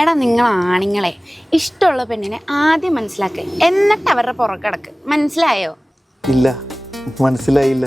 എടാ നിങ്ങൾ ആണുങ്ങളെ ഇഷ്ടമുള്ള പെണ്ണിനെ ആദ്യം മനസ്സിലാക്കുക എന്നിട്ട് അവരുടെ പുറകടക്ക് മനസ്സിലായോ? ഇല്ല മനസ്സിലായില്ല.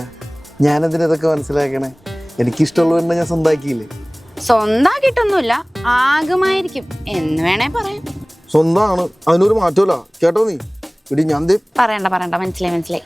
ഞാൻ ഇതൊക്കെ മനസ്സിലാക്കണേ? എനിക്ക് എനിക്കിഷ്ടമുള്ള പെണ്ണെ ഞാൻ സ്വന്തമാക്കിയില്ലേ സ്വന്തമാക്കിട്ടൊന്നുമില്ല ആകുമായിരിക്കും. എന്ന് വേണേ പറയാം. സ്വന്തമാണ് അതിനൊരു മാറ്റമില്ല കേട്ടോ നീ? ഇടി ഞാൻ പറയണ്ട പറയണ്ട. മനസ്സിലായി മനസ്സിലായി.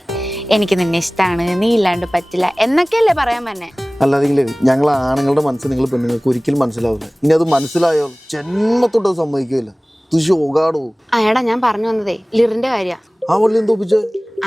എനിക്ക് നിന്നെ ഇഷ്ടമാണ് നീ ഇല്ലാണ്ട് പറ്റില്ല എന്നൊക്കെയല്ലേ പറയാൻ തന്നെ അല്ലാതെങ്കിലേ ഞങ്ങൾ ആണുങ്ങളുടെ മനസ്സ് നിങ്ങൾ പെണ്ണുങ്ങൾക്ക് ഒരിക്കലും മനസ്സിലാവില്ല. ഇനി അത് മനസ്സിലായോ ജന്മത്തോട്ട് സമ്മതിക്കില്ല തുശോകാടോ അയാടാ ഞാൻ പറഞ്ഞു വന്നതേ ലിറിന്റെ കാര്യ. ആ വള്ളി എന്തോ ഒപ്പിച്ചേ?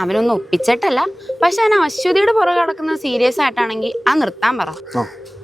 അവനൊന്നും ഒപ്പിച്ചിട്ടല്ല പക്ഷെ അവൻ അശ്വതിയുടെ പുറകെ കിടക്കുന്നത് സീരിയസ് ആയിട്ടാണെങ്കിൽ ആ നിർത്താൻ പറ.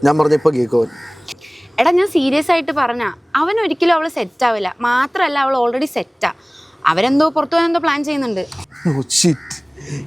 ഞാൻ പറഞ്ഞ ഇപ്പൊ കേക്കോൻ എടാ ഞാൻ സീരിയസ് ആയിട്ട് പറഞ്ഞ അവൻ ഒരിക്കലും അവൾ സെറ്റ് ആവില്ല. മാത്രല്ല അവൾ ഓൾറെഡി സെറ്റാ അവരെന്തോ പുറത്തു പോകാൻ എന്തോ പ്ലാൻ ചെയ്യുന്നുണ്ട്.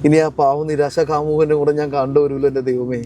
ഇനി ആ പാവം നിരാശ കാമുകന്റെ കൂടെ ഞാൻ കണ്ടുവരുമല്ലോ എന്റെ ദൈവമേ.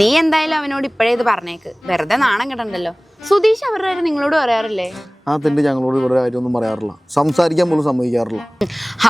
നീ എന്തായാലും അവനോട് ഇപ്പോഴേ ഇത് പറഞ്ഞേക്ക്. വെറുതെ നാണം കിട്ടണ്ടല്ലോ സുധീഷ് അവരുടെ കാര്യം നിങ്ങളോട് പറയാറില്ലേ? ആ തെണ്ടി ഞങ്ങളോട് ഇവരുടെ കാര്യമൊന്നും പറയാറില്ല. സംസാരിക്കാൻ പോലും സമ്മതിക്കാറില്ല.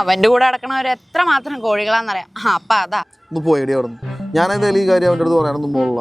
അവന്റെ കൂടെ നടക്കണവർ എത്ര മാത്രം കോഴികളാന്നറിയാം. ആ, അപ്പൊ അതാ. ഒന്ന് പോയടി അവിടെ ഞാൻ എന്തായാലും ഈ കാര്യം അവന്റെ അടുത്ത് പറയാനൊന്നും പോകില്ല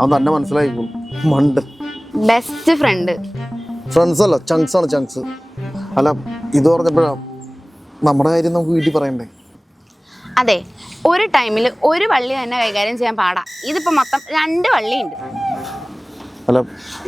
അവൻ തന്നെ മനസ്സിലായിക്കോളും. മണ്ടൻ ബെസ്റ്റ് ഫ്രണ്ട് ഫ്രണ്ട്സ് അല്ല ചങ്ക്സ് ആണ് ചങ്ക്സ് അല്ല ഇത് പറഞ്ഞപ്പോഴാ നമ്മുടെ കാര്യം നമുക്ക് വീട്ടിൽ പറയണ്ടേ? അതെ ഒരു ടൈമിൽ ഒരു വള്ളി തന്നെ കൈകാര്യം ചെയ്യാൻ പാടാ. ഇതിപ്പോ മൊത്തം രണ്ട് വള്ളിയുണ്ട്. അല്ല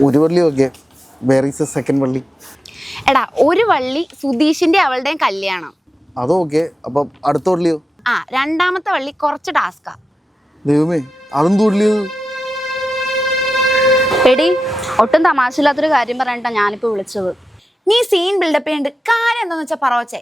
ഒരു വള്ളി ഓക്കെ സെക്കൻഡ് വള്ളി. എടാ ഒരു വള്ളി സുധീഷിന്റെ അവളുടെയും കല്യാണം. അതും ഓക്കെ അപ്പം അടുത്ത വള്ളിയോ? ആ രണ്ടാമത്തെ വള്ളി കുറച്ച് ടാസ്കാ ദൈവമേ അതും വള്ളിയോ? എടി ഒട്ടും തമാശയില്ലാത്തൊരു കാര്യം പറഞ്ഞിട്ടാ ഞാനിപ്പോ വിളിച്ചത്. നീ സീൻ ബിൽഡപ്പ് ചെയ്യണ്ട്. കാര്യം എന്താന്ന് വെച്ചാ പറവച്ചേ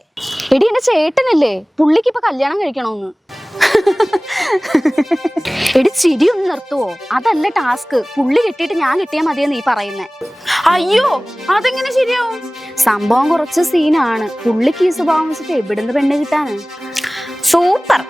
എടി എന്റെ ചേട്ടനല്ലേ? പുള്ളിക്ക് ഇപ്പൊ കല്യാണം കഴിക്കണോന്ന് എടി ചിരി ഒന്ന് നിർത്തുവോ? അതല്ല ടാസ്ക്. പുള്ളി കിട്ടിയിട്ട് ഞാൻ കിട്ടിയാ മതിയെന്ന് നീ പറയുന്നേ. അയ്യോ അതെങ്ങനെ ശരിയാവും? സംഭവം കുറച്ച് സീനാണ്. പുള്ളിക്ക് ഈ സ്വഭാവം വെച്ചിട്ട് എവിടുന്ന് പെണ്ണ് കിട്ടാന്? സൂപ്പർ.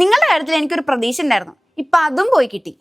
നിങ്ങളുടെ കാര്യത്തിൽ എനിക്കൊരു പ്രതീക്ഷ ഉണ്ടായിരുന്നു. ഇപ്പൊ അതും പോയി കിട്ടി.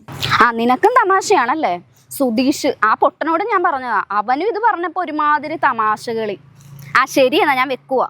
ആ നിനക്കും തമാശയാണല്ലേ? സുധീഷ് ആ പൊട്ടനോട് ഞാൻ പറഞ്ഞതാ. അവനും ഇത് പറഞ്ഞപ്പോ ഒരുമാതിരി തമാശകളി. ആ ശരിയെന്നാ ഞാൻ വെക്കുവാ.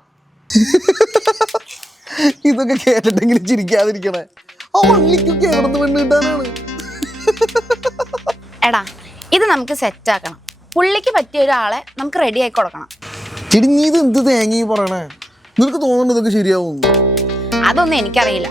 ഇതൊക്കെ കേട്ടിട്ടെങ്കിലും ചിരിക്കാതിരിക്കണേ. ആ വള്ളിക്കൊക്കെ എവിടെ നിന്ന് പെണ്ണ് കിട്ടാനാണ്. എടാ ഇത് നമുക്ക് സെറ്റ് ആക്കണം. പുള്ളിക്ക് പറ്റിയ ഒരാളെ നമുക്ക് റെഡി ആയി കൊടുക്കണം. ചിടി നീ ഇത് എന്ത് തേങ്ങി പറയണേ? നിനക്ക് തോന്നുന്നു ഇതൊക്കെ ശരിയാവും. അതൊന്നും എനിക്കറിയില്ല.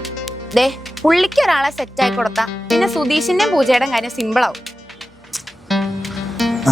ദേ പുള്ളിക്ക് ഒരാളെ സെറ്റ് ആയി കൊടുത്താ പിന്നെ സുധീഷിന്റെ പൂജയുടെ കാര്യം സിമ്പിൾ ആവും.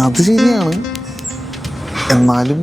അത് ശരിയാണ്. എന്നാലും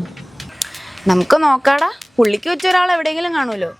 നമുക്ക് നോക്കാടാ. പുള്ളിക്ക് വെച്ച ഒരാൾ എവിടെയെങ്കിലും കാണുമല്ലോ.